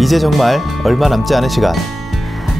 이제 정말 얼마 남지 않은 시간.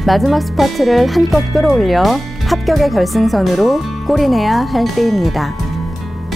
마지막 스퍼트를 한껏 끌어올려 합격의 결승선으로 골인해야 할 때입니다.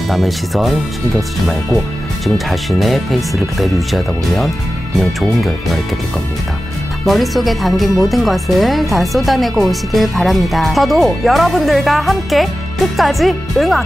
남의 시선 신경 쓰지 말고 지금 자신의 페이스를 그대로 유지하다 보면 분명 좋은 결과가 있게 될 겁니다. 머릿속에 담긴 모든 것을 다 쏟아내고 오시길 바랍니다. 저도 여러분들과 함께 끝까지 응원!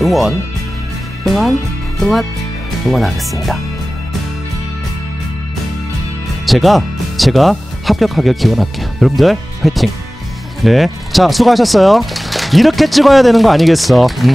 응원. 응원 응원 응원하겠습니다. 제가 제가 합격하길 기원할게요. 여러분들 화이팅. 네. 자 수고하셨어요. 이렇게 찍어야 되는 거 아니겠어. 음.